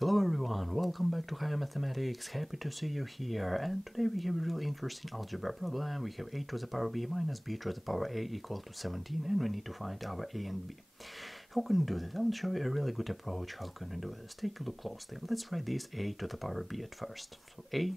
Hello everyone, welcome back to Higher Mathematics, happy to see you here and today we have a really interesting algebra problem. We have a to the power b minus b to the power a equal to 17 and we need to find our a and b. How can we do this? I will show you a really good approach how can we do this. Take a look closely. Let's write this a to the power b at first. So a,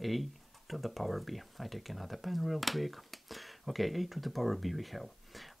a to the power b. I take another pen real quick. Okay, a to the power b we have.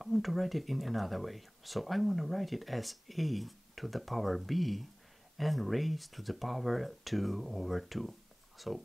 I want to write it in another way. So I want to write it as a to the power b and raised to the power 2 over 2. So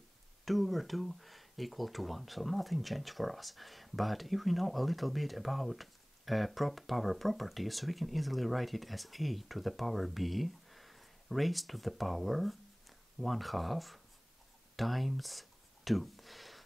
2 over 2 equal to 1. So nothing changed for us. But if we know a little bit about uh, prop power properties, so we can easily write it as a to the power b raised to the power 1 half times 2.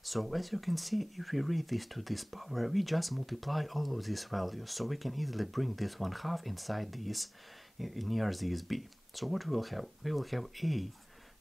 So as you can see, if we read this to this power, we just multiply all of these values. So we can easily bring this 1 half inside these, near this b. So what we will have? We will have a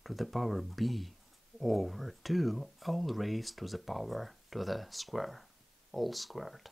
to the power b over 2 all raised to the power to the square, all squared.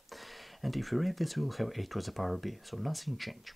And if we read this, we will have a to the power b, so nothing change.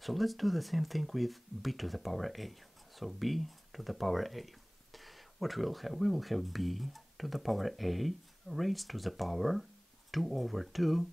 So let's do the same thing with b to the power a. So b to the power a. What we will have? We will have b to the power a raised to the power 2 over 2,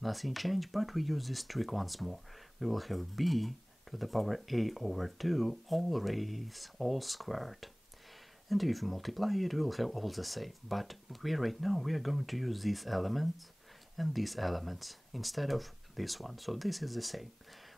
nothing change, but we use this trick once more. We will have b to the power a over 2 all raised all squared. And if we multiply it we'll have all the same. But we right now we are going to use these elements and these elements instead of this one. So this is the same.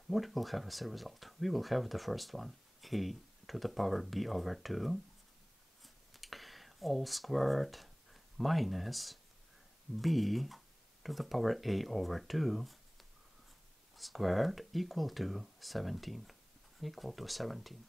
What we'll have as a result? We will have the first one a to the power b over 2 all squared minus b to the power a over 2 squared equal to 17 equal to 17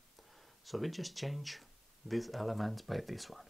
so we just change these elements by this one.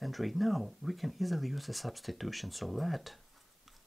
And right now we can easily use a substitution. So let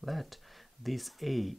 let this a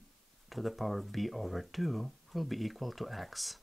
to the power b over 2 will be equal to x.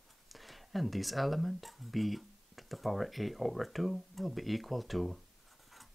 And this element b to the power a over 2 will be equal to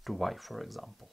to y for example.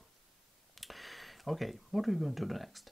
Okay what are we going to do next?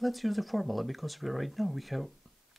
Let's use the formula because we right now we have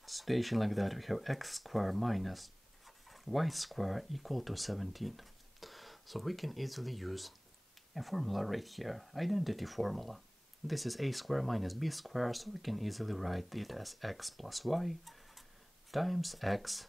situation like that, we have x squared minus y squared equal to 17. So we can easily use a formula right here, identity formula. This is a squared minus b squared, so we can easily write it as x plus y times x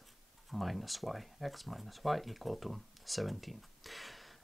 minus y, x minus y equal to 17.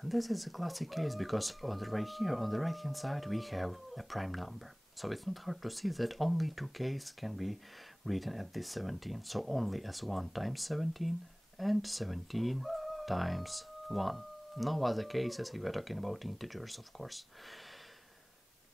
And this is a classic case because on the right here, on the right hand side, we have a prime number. So it's not hard to see that only two cases can be written at this 17 so only as 1 times 17 and 17 times 1 no other cases if we're talking about integers of course.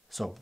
So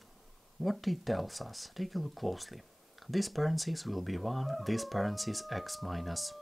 what it tells us take a look closely. This parenthesis will be 1 this parenthesis x minus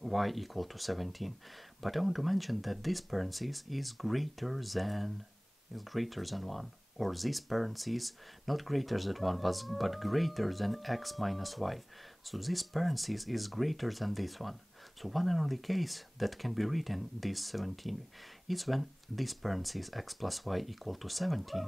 y equal to 17 but I want to mention that this parenthesis is greater than is greater than 1 or this parenthesis not greater than 1 but, but greater than x minus y. So this parenthesis is greater than this one. So one and only case that can be written this 17 is when this parenthesis x plus y equal to 17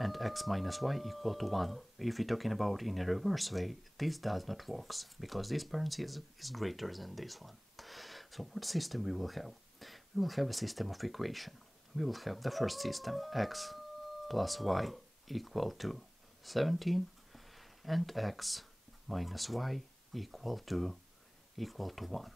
and x minus y equal to 1. If we're talking about in a reverse way, this does not work because this parenthesis is greater than this one. So what system we will have? We will have a system of equation. We will have the first system x plus y equal to 17 and x minus y equal to equal to 1.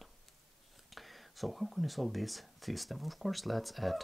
So how can we solve this system? Of course, let's add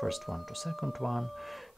first one to second one.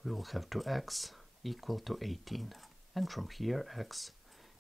We will have 2x equal to 18 and from here x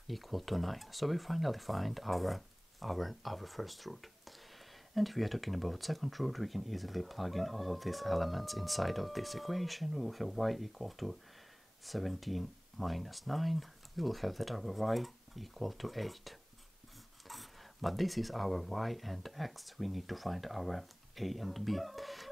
equal to 9. So we finally find our, our, our first root. And if we are talking about second root, we can easily plug in all of these elements inside of this equation. We will have y equal to 17 minus 9. We will have that our y equal to 8. But this is our y and x. We need to find our a and b.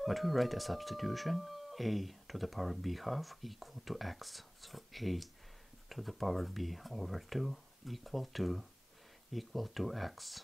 But we write a substitution a to the power b half equal to x. So a to the power b over 2 equal to equal to x.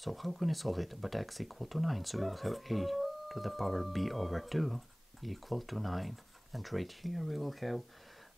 So how can we solve it? But x equal to 9, so we will have a to the power b over 2 equal to 9. And right here we will have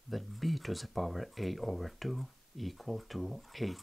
that b to the power a over 2 equal to 8.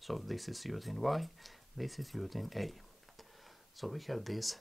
So this is using y, this is using a. So we have this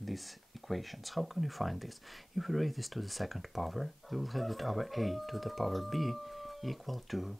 these equations. How can we find this? If we raise this to the second power, we will have that our a to the power b equal to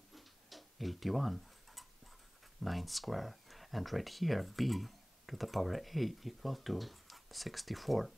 81, 9 square. And right here, b to the power a equal to 64.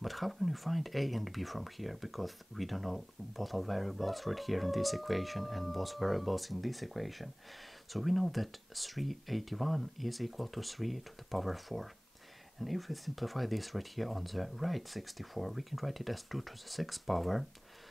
But how can we find a and b from here? Because we don't know both of variables right here in this equation and both variables in this equation. So we know that 381 is equal to 3 to the power 4. And if we simplify this right here on the right 64, we can write it as 2 to the 6 power.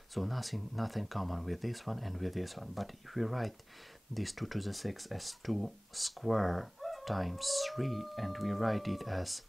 So nothing, nothing common with this one and with this one. But if we write this 2 to the 6 as 2 square times 3 and we write it as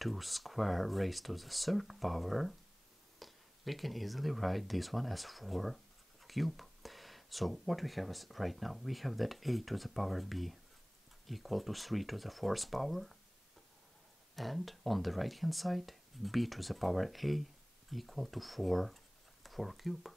2 square raised to the third power, we can easily write this one as 4 cube. So what we have is right now, we have that a to the power b equal to 3 to the fourth power and on the right hand side b to the power a equal to 4 4 cube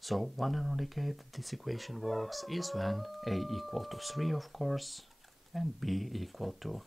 so one and only case that this equation works is when a equal to 3 of course and b equal to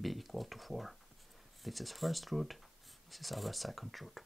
b equal to 4 this is first root this is our second root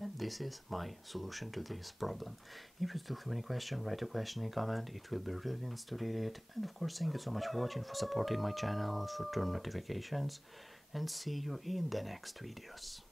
and this is my solution to this problem. If you still have any question, write a question in comment, it will be really nice to read it. And of course, thank you so much for watching, for supporting my channel, for turn notifications, and see you in the next videos.